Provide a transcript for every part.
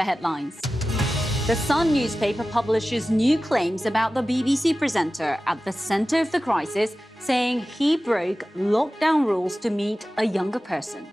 the headlines. The Sun newspaper publishes new claims about the BBC presenter at the centre of the crisis, saying he broke lockdown rules to meet a younger person.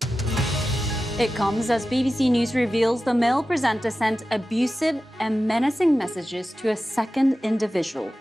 It comes as BBC News reveals the male presenter sent abusive and menacing messages to a second individual.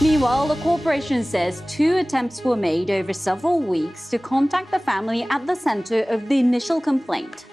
Meanwhile, the corporation says two attempts were made over several weeks to contact the family at the centre of the initial complaint.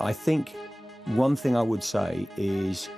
I think one thing I would say is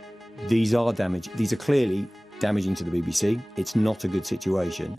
these are damage. These are clearly damaging to the BBC. It's not a good situation.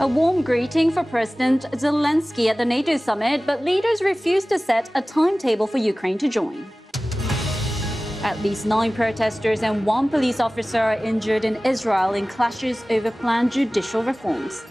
A warm greeting for President Zelensky at the NATO summit, but leaders refused to set a timetable for Ukraine to join. At least nine protesters and one police officer are injured in Israel in clashes over planned judicial reforms.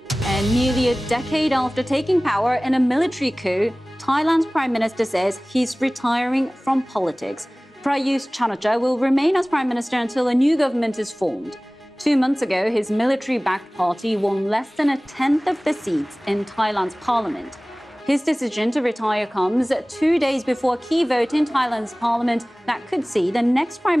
And nearly a decade after taking power in a military coup, Thailand's prime minister says he's retiring from politics. Prayut Chan-o-cha will remain as prime minister until a new government is formed. Two months ago, his military backed party won less than a tenth of the seats in Thailand's parliament. His decision to retire comes two days before a key vote in Thailand's parliament that could see the next prime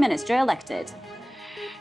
minister elected.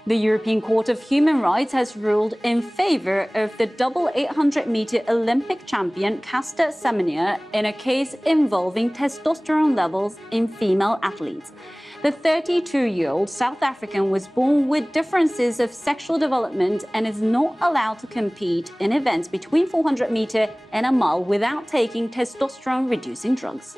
The European Court of Human Rights has ruled in favor of the double 800 meter Olympic champion Caster Semenya in a case involving testosterone levels in female athletes. The 32 year old South African was born with differences of sexual development and is not allowed to compete in events between 400 meter and a mile without taking testosterone reducing drugs.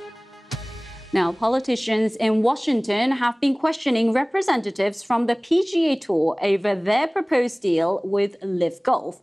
Now, politicians in Washington have been questioning representatives from the PGA Tour over their proposed deal with LIV Golf.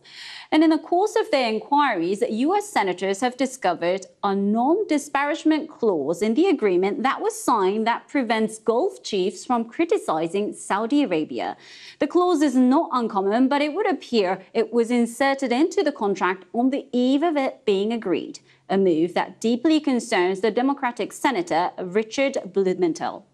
And in the course of their inquiries, US senators have discovered a non disparagement clause in the agreement that was signed that prevents golf chiefs from criticizing Saudi Arabia. The clause is not uncommon, but it would appear it was inserted into the contract on the eve of it being agreed a move that deeply concerns the Democratic Senator Richard Blumenthal.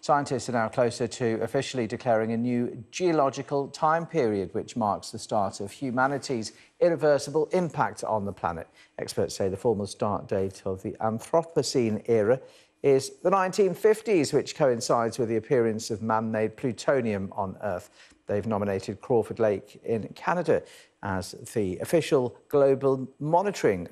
Scientists are now closer to officially declaring a new geological time period, which marks the start of humanity's irreversible impact on the planet. Experts say the formal start date of the Anthropocene era is the 1950s, which coincides with the appearance of man made plutonium on Earth. They've nominated Crawford Lake in Canada as the official global monitoring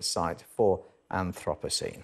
site for Anthropocene.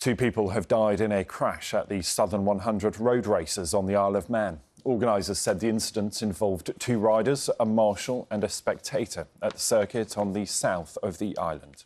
Two people have died in a crash at the Southern 100 road races on the Isle of Man. Organisers said the incident involved two riders, a marshal and a spectator at the circuit on the south of the island.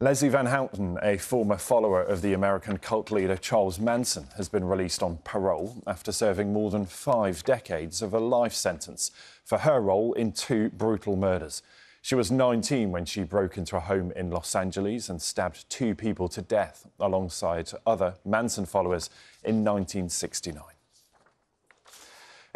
Leslie Van Houten, a former follower of the American cult leader Charles Manson, has been released on parole after serving more than five decades of a life sentence for her role in two brutal murders. She was 19 when she broke into a home in Los Angeles and stabbed two people to death alongside other Manson followers in 1969.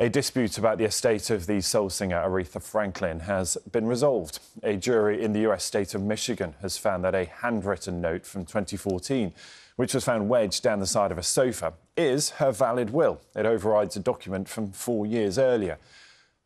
A dispute about the estate of the soul singer Aretha Franklin has been resolved. A jury in the US state of Michigan has found that a handwritten note from 2014, which was found wedged down the side of a sofa, is her valid will. It overrides a document from four years earlier.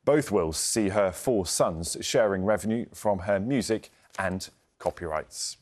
Both wills see her four sons sharing revenue from her music and copyrights.